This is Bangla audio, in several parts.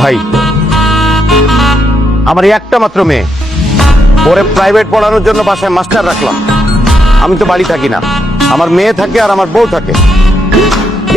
ভাই, আমার একটা মাত্র মেয়ে। পরে প্রাইভেট পড়ানোর জন্য বাসায় মাস্টার রাখলাম। আমি তো বাড়ি থাকি না। আমার মেয়ে থাকে আর আমার বউ থাকে।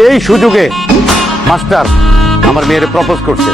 এই সুযোগে মাস্টার আমার মেয়ের প্রপোজ করছে।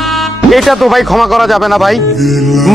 এটা তো ভাই ক্ষমা করা যাবে না ভাই।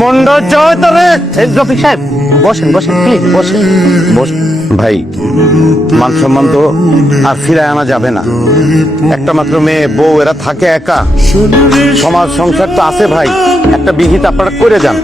মন্ড জয় তোরে। এই রফিক সাহেব বসেন বসেন প্লিজ বসেন। বস ভাই মান সম্মান তো আর ফিরায় আনা যাবে না। একটা মাত্র মেয়ে বউ এরা থাকে একা। সমাজ সংসার তো আছে ভাই। একটা বিহিত আপনারা করে যান।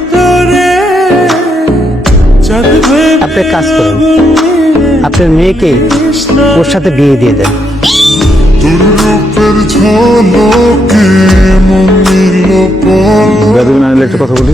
আপনি কাজ করুন। আপনার মেয়েকে ওর সাথে বিয়ে দিয়ে দেন। ঝলকে আনিলে একটা কথা বলি?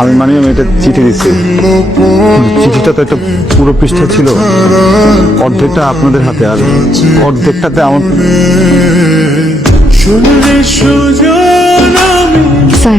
আমি মানে আমি এটা চিঠি দিচ্ছি। চিঠিটা তো একটা পুরো পৃষ্ঠা ছিল। অর্ধেকটা আপনাদের হাতে আর অর্ধেকটাতে আমার স্যার?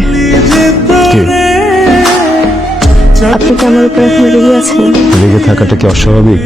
আপনি কি আমার উপর এখন রেগে আছেন? লেগে থাকাটা কি অস্বাভাবিক?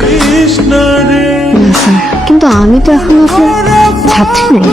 কিন্তু আমি তো এখন আপনার ছাত্রী নেই।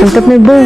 আমি তো আপনার বউ।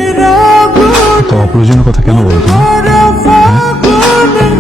তো অপ্রয়োজনীয় কথা কেন বলো তুমি?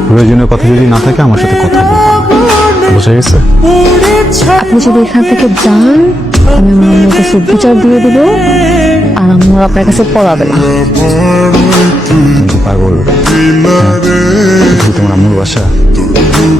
প্রয়োজনীয় কথা যদি না থাকে আমার সাথে কথা বলো। বোঝা গেছে? আপনি যদি এখান থেকে যান আমি আমার কাছে বিচার দিয়ে দেব। আর আমার আপনার কাছে পড়াবে না পাগল। তোমার আম্মুর বাসা।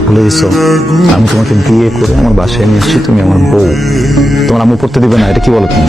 ভুলে গেছো? আমি তোমাকে বিয়ে করে আমার বাসায় নিয়ে এসেছি তুমি আমার বউ। তোমার আম্মু পড়তে দিবে না এটা কি বলো তুমি?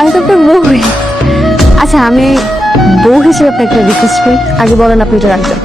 আমি তো আপনার বউ আচ্ছা আমি বউ হিসেবে আপনাকে একটা রিকোয়েস্ট করি। আগে বলেন আপনি এটা রাখবেন।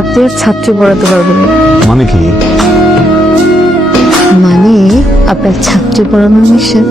আপনি আর ছাত্রী পড়াতে পারবেন। মানে কি? আপনার ছাত্রী পড়ানো নিষেধ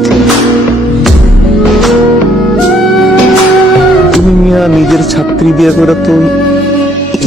তুমি মিয়া নিজের ছাত্রী দিয়ে করে তো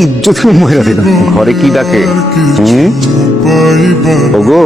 ইজ্জত মহিলা দিলাম ঘরে কি ডাকে? ওগো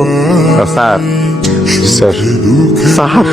স্যার স্যার স্যার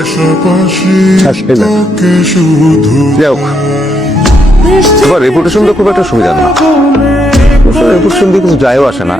আসবে না যাই তোমার রেপুটেশন তো খুব একটা সুবিধা না। রেপুটেশন দিয়ে কিছু যায়ও আসে না।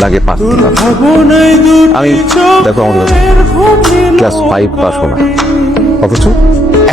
লাগে পাঁচ আমি, দেখো আমাদের ক্লাস ফাইভ পাস হো না। অথচ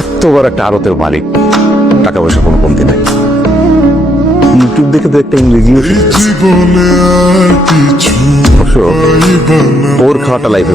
এত বড় একটা আড়তের মালিক টাকা পয়সা কোনো কমতি নাই। ইউটিউব দেখে তো একটা ইংরেজিও পোর খাওয়াটা লাইফে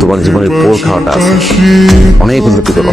তোমার জীবনের পোর খাওয়াটা আছে। অনেক উন্নতি করো।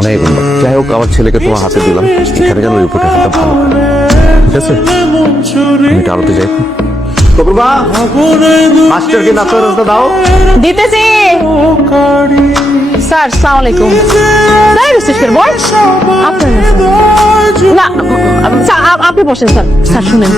অনেক উন্নতি। যাই হোক, আমার ছেলেকে তোমার হাতে দিলাম। এখানে যেন রেপুটেশনটা ভালো। ঠিক আছে? আমি এটা আলোতে যাই। মাস্টারকে দাও। দিতেছি। স্যার সালাম আলাইকুম। না, আপনি বসেন স্যার। স্যার শুনেন।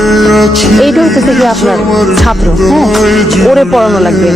এইটা হচ্ছে কি আপনার ছাত্র হ্যাঁ? ওরে পড়ানো লাগবে।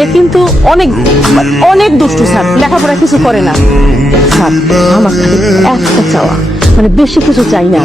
এ কিন্তু অনেক অনেক দুষ্টু স্যার। লেখাপড়া কিছু করে না। স্যার আমার একটা চাওয়া। মানে বেশি কিছু চাই না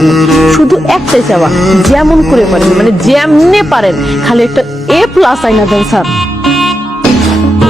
শুধু একটাই চাওয়া, যেমন করে পারেন মানে যেমনে পারেন, খালি একটা এ প্লাস আইনা দেন, স্যার।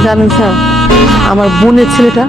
জানেন, স্যার, আমার বোনের ছেলেটা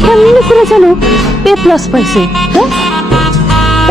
কেমনি করে যেন এ প্লাস পাইছে হ্যাঁ?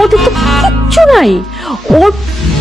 ওদের তো কিচ্ছু নাই। ওর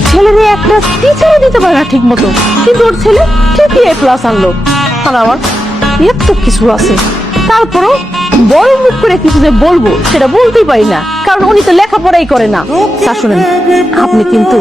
ছেলেরে একটা টিচারও দিতে পারে না ঠিক মতো কিন্তু ওর ছেলে ঠিকই এ প্লাস আনলো। আর আমার এত কিছু আছে। তারপরও বড় মুখ করে কিছু যে বলব, সেটা বলতেই পারি না। কারণ উনি তো লেখাপড়াই করে না। তা শুনেন, আপনি কিন্তু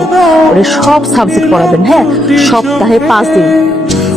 ওরে সব সাবজেক্ট পড়াবেন হ্যাঁ? সপ্তাহে পাঁচ দিন।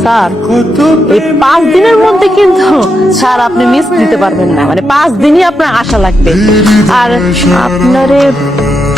স্যার, এই পাঁচ দিনের মধ্যে কিন্তু, স্যার, আপনি মিস দিতে পারবেন না। মানে পাঁচ দিনই আপনার আশা লাগবে। আর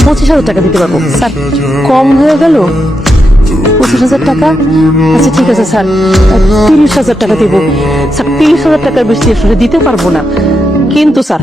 পঁচিশ হাজার টাকা দিতে পারব। স্যার, কম হয়ে গেল? পঁচিশ হাজার টাকা? আচ্ছা ঠিক আছে, স্যার। তিরিশ হাজার টাকা দিব। স্যার, তিরিশ হাজার টাকার বেশি আসলে দিতে পারব না। কিন্তু, স্যার,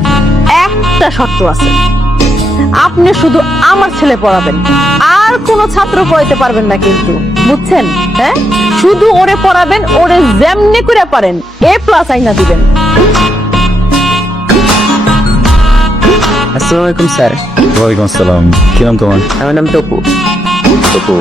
একটা শর্ত আছে। আপনি শুধু আমার ছেলে পড়াবেন। আর কোনো ছাত্র পড়াইতে পারবেন না কিন্তু। বুঝছেন? হ্যাঁ? শুধু ওরে পড়াবেন ওরে যেমনি করে পারেন এ প্লাস আইনা দিবেন। আসসালামু আলাইকুম স্যার। ওয়ালাইকুম আসসালাম। কি নাম তোমার? আমার নাম টপু। টপু।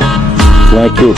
তোমার কিউট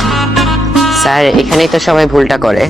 স্যার, এখানেই তো সবাই ভুলটা করে।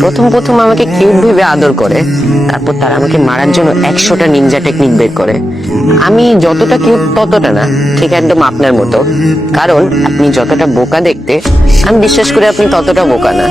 প্রথম প্রথম আমাকে কিউট ভেবে আদর করে। তারপর তারা আমাকে মারার জন্য একশোটা নিনজা টেকনিক বের করে। আমি যতটা কিউট ততটা না, ঠিক একদম আপনার মতো। কারণ আপনি যতটা বোকা দেখতে, আমি বিশ্বাস করি আপনি ততটা বোকা না।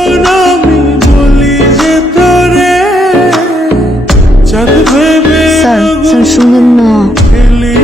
স্যার শুনেন না।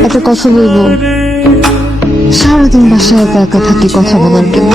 একটা কথা বলব। সারাদিন বাসায় একা একা থাকি কথা বলার কেউ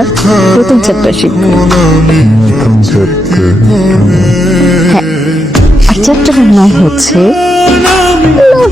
আমরা নতুন চ্যাপ্টার শিখব। হ্যাঁ আর চ্যাপ্টারের নাম হচ্ছে লাভ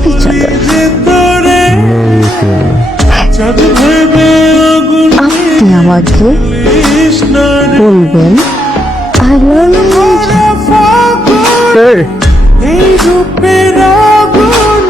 ইচ আপনি আমাকে বলবেন আই লাভ ইউ এই রূপের আগুন